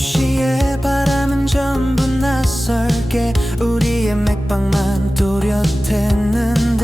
도시의 바람은 전부 낯설게 우리의 맥박만 또렷했는데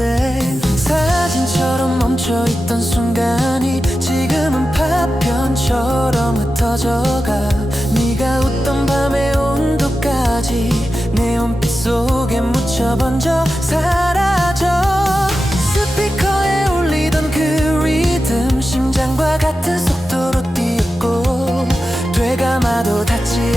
사진처럼 멈춰있던 순간이 지금은 파편처럼 흩어져가 네가 웃던 밤의 온도까지 내 온빛 속에 묻혀 번져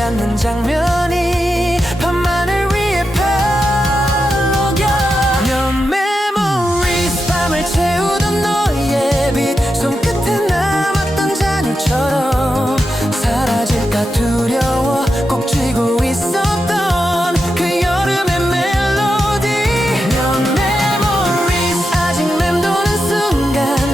않는 장면이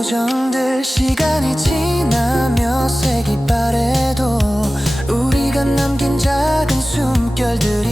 표정들 시간이 지나며 새기 바래도 우리가 남긴 작은 숨결들이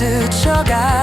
스쳐가